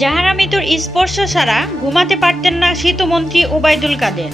জাহারা মিতুর স্পর্শ ছাড়া ঘুমাতে পারতেন না শীতমন্ত্রী ওবায়দুল কাদের।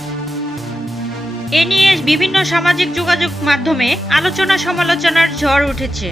এ নিয়ে বিভিন্ন সামাজিক যোগাযোগ মাধ্যমে আলোচনা সমালোচনার ঝড় উঠেছে।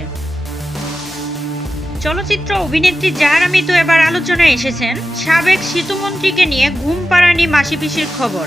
চলচ্চিত্র অভিনেত্রী জাহারা মিতু এবার আলোচনায় এসেছেন সাবেক সেতুমন্ত্রীকে নিয়ে ঘুম পাড়ানি মাসি পিসির খবর।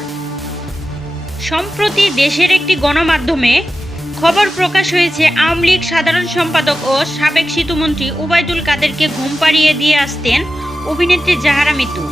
সম্প্রতি দেশের একটি গণমাধ্যমে খবর প্রকাশ হয়েছে, আওয়ামী লীগ সাধারণ সম্পাদক ও সাবেক সেতুমন্ত্রী ওবায়দুল কাদেরকে ঘুম পাড়িয়ে দিয়ে আসতেন অভিনেত্রী জাহারা মিতু।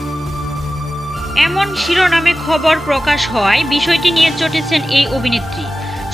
এমন শিরোনামে খবর প্রকাশ হওয়ায় বিষয়টি নিয়ে চটেছেন এই অভিনেত্রী।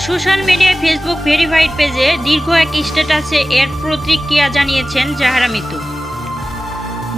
সোশ্যাল মিডিয়ায় ফেসবুক ভেরিফাইড পেজে দীর্ঘ এক স্ট্যাটাসে এর প্রতিক্রিয়া জানিয়েছেন জাহারা মিতু।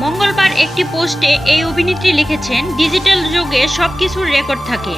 মঙ্গলবার একটি পোস্টে এই অভিনেত্রী লিখেছেন, ডিজিটাল যুগে সব কিছুর রেকর্ড থাকে।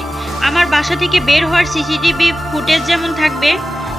আমার বাসা থেকে বের হওয়ার সিসিটিভি ফুটেজ যেমন থাকবে,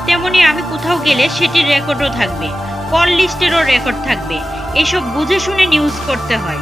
তেমনি আমি কোথাও গেলে সেটির রেকর্ডও থাকবে। কল লিস্টেরও রেকর্ড থাকবে। এসব বুঝে শুনে নিউজ করতে হয়।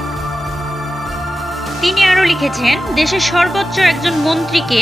তিনি আরও লিখেছেন, দেশের সর্বোচ্চ একজন মন্ত্রীকে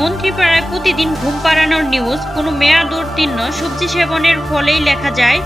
মন্ত্রীপাড়ায় প্রতিদিন ঘুম পাড়ানোর নিউজ কোনো মেয়াদ উত্তীর্ণ সবজি সেবনের ফলেই লেখা যায়,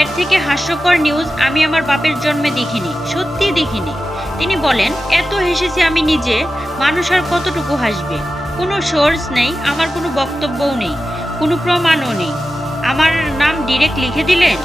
এর থেকে হাস্যকর নিউজ আমি আমার বাপের জন্মে দেখিনি, সত্যি দেখিনি। তিনি বলেন, এত হেসেছি আমি নিজে, মানুষ আর কতটুকু হাসবে? কোনো সোর্স নেই, আমার কোনো বক্তব্যও নেই, কোনো প্রমাণও নেই। আমার নাম ডিরেক্ট লিখে দিলেন?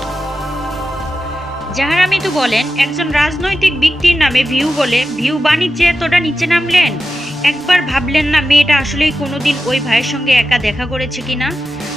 যাহারা মিতু বলেন, একজন রাজনৈতিক ব্যক্তির নামে ভিউ বলে ভিউ বাণিজ্যে এতটা নিচে নামলেন? একবার ভাবলেন না মেয়েটা আসলেই কোনোদিন ওই ভাইয়ের সঙ্গে একা দেখা করেছে কিনা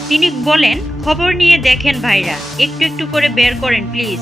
তিনি বলেন, খবর নিয়ে দেখেন ভাইরা, একটু একটু করে বের করেন প্লিজ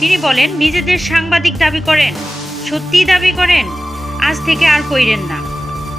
তিনি বলেন, নিজেদের সাংবাদিক দাবি করেন, সত্যিই দাবি করেন? আজ থেকে আর কইরেন না।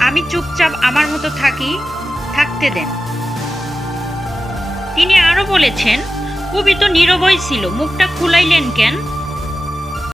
আমি চুপচাপ আমার মতো থাকি, থাকতে দেন। তিনি আরও বলেছেন কবি তো নীরবই ছিল। মুখটা খুলাইলেন কেন?